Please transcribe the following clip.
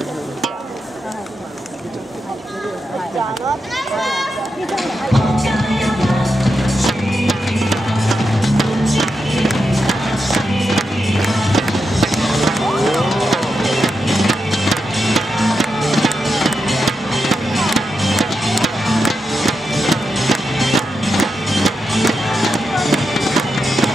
嗯好的